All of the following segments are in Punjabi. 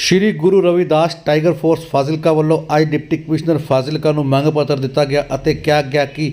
ਸ਼੍ਰੀ ਗੁਰੂ ਰਵਿਦਾਸ ਟਾਈਗਰ ਫੋਰਸ ਫਾਜ਼ਿਲਕਾ ਵੱਲੋਂ ਅੱਜ ਡਿਪਟੀ ਕਮਿਸ਼ਨਰ ਫਾਜ਼ਿਲਕਾ ਨੂੰ ਮੰਗ ਪੱਤਰ ਦਿੱਤਾ ਗਿਆ ਅਤੇ ਕਿਹਾ ਗਿਆ ਕਿ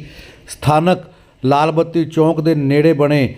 ਸਥਾਨਕ ਲਾਲ ਬੱਤੀ ਚੌਂਕ ਦੇ ਨੇੜੇ ਬਣੇ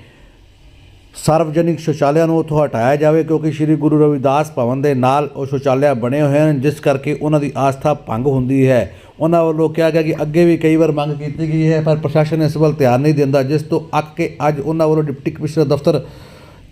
ਸਾਰਵਜਨਿਕ ਸ਼ੌਚਾਲਿਆਂ ਨੂੰ ਉੱਥੋਂ ਹਟਾਇਆ ਜਾਵੇ ਕਿਉਂਕਿ ਸ਼੍ਰੀ ਗੁਰੂ ਰਵਿਦਾਸ ਭਵਨ ਦੇ ਨਾਲ ਉਹ ਸ਼ੌਚਾਲਿਆ ਬਣੇ ਹੋਏ ਹਨ, ਜਿਸ ਕਰਕੇ ਉਹਨਾਂ ਦੀ ਆਸਥਾ ਭੰਗ ਹੁੰਦੀ ਹੈ। ਉਹਨਾਂ ਵੱਲੋਂ ਕਿਹਾ ਗਿਆ ਕਿ ਅੱਗੇ ਵੀ ਕਈ ਵਾਰ ਮੰਗ ਕੀਤੀ ਗਈ ਹੈ, ਪਰ ਪ੍ਰਸ਼ਾਸਨ ਇਸ ਵੱਲ ਧਿਆਨ ਨਹੀਂ ਦਿੰਦਾ, ਜਿਸ ਤੋਂ ਅੱਕ ਕੇ ਅੱਜ ਉਹਨਾਂ ਵੱਲੋਂ ਡਿਪਟੀ ਕਮਿਸ਼ਨਰ ਦਫ਼ਤਰ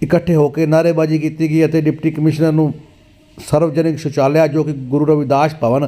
ਇਕੱਠੇ ਹੋ ਕੇ ਨਾਅਰੇਬਾਜ਼ੀ ਕੀਤੀ ਗਈ ਅਤੇ ਡਿਪਟੀ ਕਮਿਸ਼ਨਰ ਨੂੰ ਸਰਵਜਨਿਕ ਸ਼ੌਚਾਲਿਆ ਜੋ ਕਿ ਗੁਰੂ ਰਵਿਦਾਸ ਭਵਨ,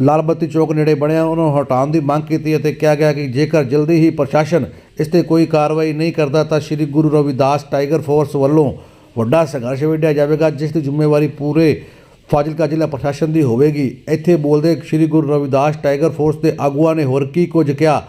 ਲਾਲਬੱਤੀ ਚੌਕ ਨੇੜੇ ਬਣਿਆ, ਉਹਨਾਂ ਨੂੰ ਹਟਾਉਣ ਦੀ ਮੰਗ ਕੀਤੀ ਅਤੇ ਕਿਹਾ ਗਿਆ ਕਿ ਜੇਕਰ ਜਲਦੀ ਹੀ ਪ੍ਰਸ਼ਾਸਨ ਇਸ ਤੇ ਕੋਈ ਕਾਰਵਾਈ ਨਹੀਂ ਕਰਦਾ ਤਾਂ ਸ੍ਰੀ ਗੁਰੂ ਰਵਿਦਾਸ ਟਾਈਗਰ ਫੋਰਸ ਵੱਲੋਂ ਵੱਡਾ ਸੰਘਰਸ਼ ਵਿੱਢਿਆ ਜਾਵੇਗਾ, ਜਿਸ ਦੀ ਜ਼ਿੰਮੇਵਾਰੀ ਪੂਰੇ ਫਾਜ਼ਿਲਕਾ ਜ਼ਿਲ੍ਹਾ ਪ੍ਰਸ਼ਾਸਨ ਦੀ ਹੋਵੇਗੀ। ਇੱਥੇ ਬੋਲਦੇ ਸ੍ਰੀ ਗੁਰੂ ਰਵਿਦਾਸ ਟਾਈਗਰ ਫੋਰਸ ਦੇ ਆਗੂਆਂ ਨੇ ਹੋਰ ਕੀ ਕੁਝ ਕਿਹਾ,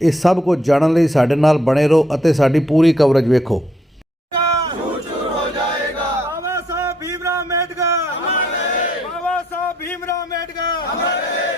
ਇਹ ਸਭ ਕੁਝ ਜਾਣਨ ਲਈ ਸਾਡੇ ਨਾਲ ਬਣੇ ਰਹੋ ਅਤੇ ਸਾਡੀ ਪੂਰੀ ਕਵਰੇਜ ਵੇਖੋ। भीमराव अम्बेडकर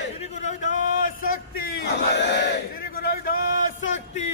श्री गुरु रविदास शक्ति श्री गुरु रविदास शक्ति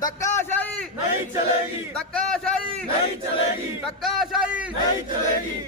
धक्काशाही नहीं चलेगी धक्काशाही नहीं चलेगी ਧੱਕਾਸ਼ਾਹੀ नहीं चलेगी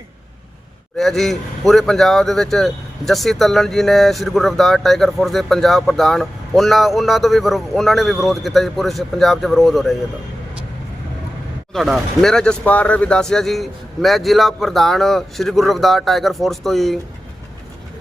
ਰਿਹਾ ਜੀ ਪੂਰੇ ਪੰਜਾਬ ਦੇ ਵਿੱਚ ਜੱਸੀ ਤੱਲਣ ਜੀ ਨੇ ਸ਼੍ਰੀ ਗੁਰੂ ਰਵਿਦਾਸ ਟਾਈਗਰ ਫੋਰਸ ਦੇ ਪੰਜਾਬ ਪ੍ਰਧਾਨ ਉਹਨਾਂ ਉਹਨਾਂ ਤੋਂ ਵੀ ਵਿਰੋ- ਉਹਨਾਂ ਨੇ ਵੀ ਵਿਰੋਧ ਕੀਤਾ ਜੀ ਪੂਰੇ ਸ਼- ਪੰਜਾਬ 'ਚ ਵਿਰੋਧ ਹੋ ਰਿਹਾ ਜੀ ਇਹਦਾ ਤੁਹਾਡਾ? ਮੇਰਾ ਜਸਪਾਲ ਰਵਿਦਾਸਿਆ ਜੀ ਮੈਂ ਜ਼ਿਲ੍ਹਾ ਪ੍ਰਧਾਨ ਸ਼੍ਰੀ ਗੁਰੂ ਰਵਿਦਾਸ ਟਾਈਗਰ ਫੋਰਸ ਤੋਂ ਜੀ।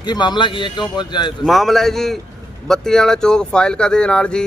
ਕੀ ਮਾਮਲਾ ਕੀ ਹੈ? ਕਿਉਂ ਪਹੁੰਚਿਆ ਹੈ ਤੁਸੀਂ? ਮਾਮਲਾ ਹੈ ਜੀ ਬੱਤੀਆਂ ਵਾਲਾ ਚੌਕ ਫਾਇਲਕਾ ਦੇ ਨਾਲ ਜੀ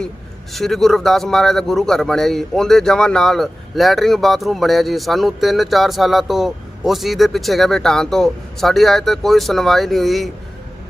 ਸ਼੍ਰੀ ਗੁਰੂ ਰਵਿਦਾਸ ਮਹਾਰਾਜ ਦਾ ਗੁਰੂ ਘਰ ਬਣਿਆ ਜੀ। ਉਹਦੇ ਜਮਾਂ ਨਾਲ ਲੈਟਰਿੰਗ ਬਾਥਰੂਮ ਬਣਿਆ ਜੀ। ਸਾਨੂੰ 3-4 ਸਾਲਾਂ ਤੋਂ ਉਸ ਚੀਜ਼ ਦੇ ਪਿੱਛੇ ਗਏ ਬੇਟਾਂ ਤੋਂ। ਸਾਡੀ ਅਜੇ ਤੱਕ ਕੋਈ ਸੁਣਵਾਈ ਨਹੀਂ ਹੋਈ।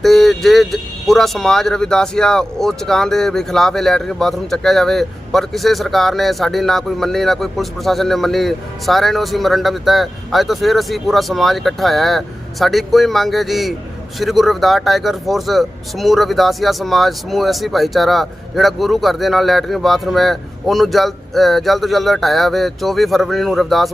ਤੇ ਜੇ ਜ- ਪੂਰਾ ਸਮਾਜ ਰਵਿਦਾਸੀਆ ਉਹ ਚੁਕਾਉਣ ਦੇ ਵੀ ਖਿਲਾਫ ਇਹ ਲੈਟਰਿੰਗ ਬਾਥਰੂਮ ਚੱਕਿਆ ਜਾਵੇ ਪਰ ਕਿਸੇ ਸਰਕਾਰ ਨੇ ਸਾਡੀ ਨਾ ਕੋਈ ਮੰਨੀ ਨਾ ਕੋਈ ਪੁਲਿਸ ਪ੍ਰਸ਼ਾਸਨ ਨੇ ਮੰਨੀ ਸਾਰਿਆਂ ਨੂੰ ਅਸੀਂ ਮਰੰਡਮ ਦਿੱਤਾ ਹੈ। ਅੱਜ ਤੋਂ ਫਿਰ ਅਸੀਂ ਪੂਰਾ ਸਮਾਜ ਇਕੱਠਾ ਹੋਇਆ ਹੈ। ਸਾਡੀ ਇੱਕੋ ਹੀ ਮੰਗ ਹੈ ਜੀ ਸ਼੍ਰੀ ਗੁਰੂ ਰਵਿਦਾਸ ਟਾਈਗਰ ਫੋਰਸ ਸਮੂਹ ਰਵਿਦਾਸੀਆ ਸਮਾਜ ਸਮੂਹ ਐਸੀ ਭਾਈਚਾਰਾ ਜਿਹੜਾ ਗੁਰੂ ਘਰ ਦੇ ਨਾਲ ਲੈਟਰਿੰਗ ਬਾਥਰੂਮ ਹੈ ਉਹਨੂੰ ਜਲਦ ਅ, ਜਲਦ ਤੋਂ ਜਲਦ ਹਟਾਇਆ ਜਾਵੇ। 24 ਫਰਵਰੀ ਨੂੰ ਰਵਿਦਾਸ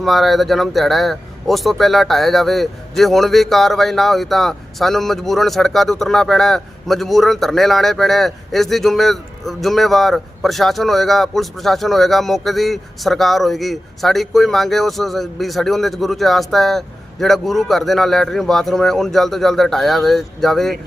ਮਹਾਰਾਜ ਦਾ ਜਨਮ ਦਿਹਾੜਾ ਹੈ। ਉਸ ਤੋਂ ਪਹਿਲਾਂ ਹਟਾਇਆ ਜਾਵੇ। ਜੇ ਹੁਣ ਵੀ ਕਾਰਵਾਈ ਨਾ ਹੋਈ ਤਾਂ ਸਾਨੂੰ ਮਜਬੂਰਨ ਸੜਕਾਂ ਤੇ ਉਤਰਨਾ ਪੈਣਾ ਮਜਬੂਰਨ ਧਰਨੇ ਲਾਣੇ ਪੈਣੇ। ਇਸ ਦੀ ਜ਼ਿੰਮੇ ਜ਼ਿੰਮੇਵਾਰ ਪ੍ਰਸ਼ਾਸਨ ਹੋਏਗਾ ਪੁਲਿਸ ਪ੍ਰਸ਼ਾਸਨ ਹੋਏਗਾ ਮੌਕੇ ਦੀ ਸਰਕਾਰ ਹੋਏਗੀ। ਸਾਡੀ ਇੱਕੋ ਹੀ ਮੰਗ ਹੈ ਉਸ ਵੀ ਸਾਡੀ ਉਹਦੇ ਵਿੱਚ ਗੁਰੂ 'ਚ ਆਸਥਾ ਹੈ ਜਿਹੜਾ ਗੁਰੂ ਘਰ ਦੇ ਨਾਲ ਲੈਟਰਿੰਗ ਬਾਥਰੂਮ ਹੈ ਉਹਨੂੰ ਜਲਦ ਤੋਂ ਜਲਦ ਹਟਾਇਆ ਜਾਵੇ- ਜਾਵੇ।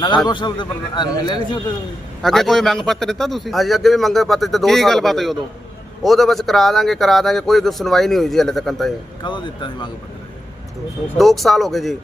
ਨਗਰ ਕੌਂਸਲ ਦੇ ਮਿਲੇ ਨਹੀਂ ਸੀ ਅੱਗੇ ਕੋਈ ਮੰਗ ਪੱਤਰ ਦਿੱਤਾ ਤੁਸੀਂ? ਅੱਜ ਅੱਗੇ ਵੀ ਮੰਗੇ ਪੱਤਰ ਤੇ ਦੋ ਕੀ ਸਾਲ ਗੱਲਬਾਤ ਹੋ ਹੋਈ। ਉਦੋਂ? ਉਹ ਤਾਂ ਬਸ ਕਰਾ ਦਾਂਗੇ ਕਰਾ ਦਾਂਗੇ ਕੋਈ ਉਦੋਂ ਸੁਣਵਾਈ ਨਹੀਂ ਹੋਈ ਜੀ ਹਲੇ ਤੱਕ ਤਾਂ ਇਹ। ਕਦੋਂ ਦਿੱਤਾ ਸੀ ਮੰਗ ਪੱਤਰ? 2 ਸਾਲ ਹੋ ਗਏ ਜੀ।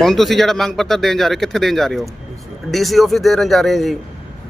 ਹੁਣ ਤੁਸੀਂ ਜਿਹੜਾ ਮੰਗ ਪੱਤਰ ਦੇਣ ਜਾ ਰਹੇ ਕਿੱਥੇ ਦੇਣ ਜਾ ਰਹੇ ਹੋ? ਡੀਸੀ ਆਫਿਸ ਦੇ ਰਨ ਜਾ ਰਹੇ ਹਾਂ ਜੀ।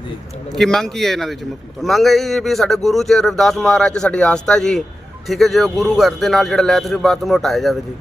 ਜੀ। ਕੀ ਮੰਗ ਕੀ ਹੈ ਇਹਨਾਂ ਦੇ ਵਿੱਚ ਮੰਗ ਇਹ ਜੀ ਵੀ ਸਾਡੇ ਗੁਰੂ ਚ ਰਵਿਦਾਸ ਮਹਾਰਾਜ ਚ ਸਾਡੀ ਆਸਥਾ ਜੀ। ਠੀਕ ਹੈ ਜੀ ਗੁਰੂ ਘਰ ਦੇ ਨਾਲ ਜਿਹੜਾ ਲੈਥਰੀ ਬਾਥਰੂਮ ਹਟਾਇਆ ਜਾਵੇ ਜੀ।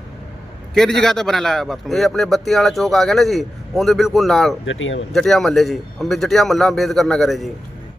ਕਿਹੜੀ ਜਗ੍ਹਾ ਤੇ ਬਣਾ ਲਾਇਆ ਇਹ ਆਪਣੇ ਬੱਤੀਆਂ ਵਾਲਾ ਚੌਕ ਆ ਗਿਆ ਨਾ ਜੀ ਉਹਦੇ ਬਿਲਕੁਲ ਨਾਲ। ਜਟੀਆਂ ਮਹੱਲੇ ਜੀ। ਅੰਬੇ ਜਟੀਆਂ ਮਹੱਲਾ ਅੰਬੇਦਕਰ ਨਗਰ ਹੈ ਜੀ।